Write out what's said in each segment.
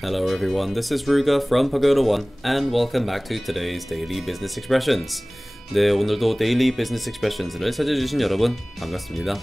Hello everyone, this is Ruga from Pagoda One and welcome back to today's Daily Business Expressions. 네, 오늘도 Daily Business Expressions를 찾아주신 여러분 반갑습니다.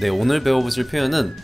네, 오늘 배워보실 표현은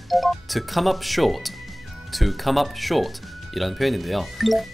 to come up short, to come up short 이라는 표현인데요.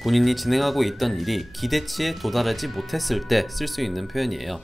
본인이 진행하고 있던 일이 기대치에 도달하지 못했을 때 쓸 수 있는 표현이에요.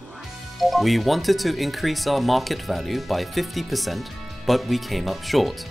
We wanted to increase our market value by 50%, but we came up short.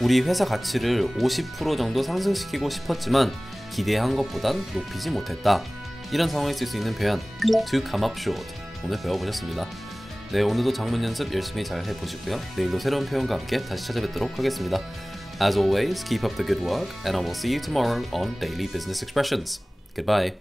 우리 회사 가치를 50% 정도 상승시키고 싶었지만 기대한 것보단 높이지 못했다. 이런 상황에 쓸 수 있는 표현 to come up short 오늘 배워보셨습니다. 네 오늘도 장문 연습 열심히 잘 해보시고요. 내일도 새로운 표현과 함께 다시 찾아뵙도록 하겠습니다. As always, keep up the good work and I will see you tomorrow on Daily Business Expressions. Goodbye.